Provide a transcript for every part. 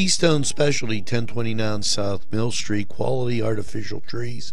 Keystone Specialty, 1029 South Mill Street, quality artificial trees,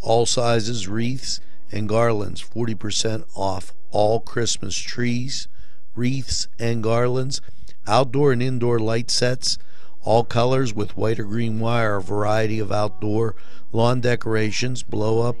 all sizes, wreaths, and garlands. 40% off all Christmas trees, wreaths, and garlands. Outdoor and indoor light sets, all colors with white or green wire. A variety of outdoor lawn decorations, blow up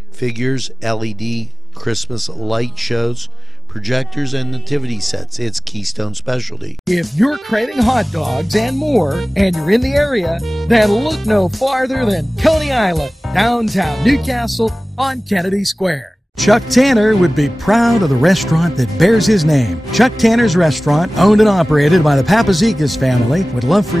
figures, LED Christmas light shows projectors, and nativity sets. It's Keystone Specialty. If you're craving hot dogs and more, and you're in the area, then look no farther than Coney Island, downtown New Castle on Kennedy Square. Chuck Tanner would be proud of the restaurant that bears his name. Chuck Tanner's Restaurant, owned and operated by the Papazikas family, would love for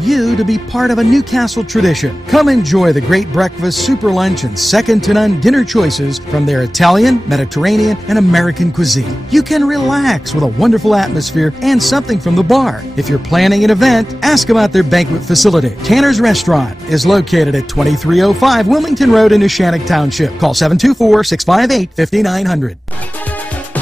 you to be part of a New Castle tradition. Come enjoy the great breakfast, super lunch, and second to none dinner choices from their Italian, Mediterranean, and American cuisine. You can relax with a wonderful atmosphere and something from the bar. If you're planning an event, ask about their banquet facility. Tanner's Restaurant is located at 2305 Wilmington Road in Neshannock Township. Call 724 658 5900.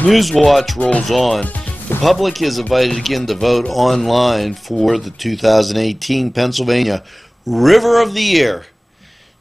Newswatch rolls on. The public is invited again to vote online for the 2018 Pennsylvania River of the Year,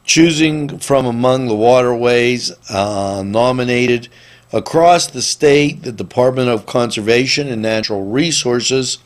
choosing from among the waterways uh, nominated across the state. The Department of Conservation and Natural Resources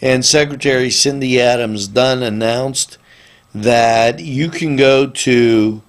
and Secretary Cindy Adams Dunn announced that you can go to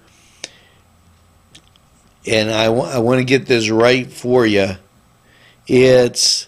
and I, want to get this right for you. It's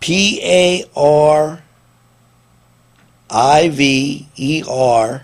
P A R I V E R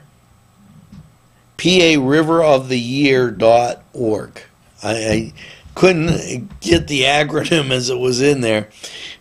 P A River of the Year dot org. I, I couldn't get the acronym as it was in there,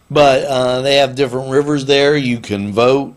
but uh, they have different rivers there. You can vote,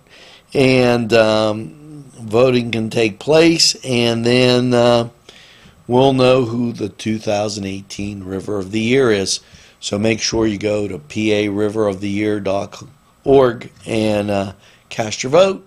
and um, voting can take place, and then. Uh, we'll know who the 2018 River of the Year is. So make sure you go to pariveroftheyear.org and uh, cast your vote.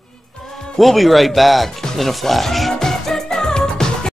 We'll be right back in a flash.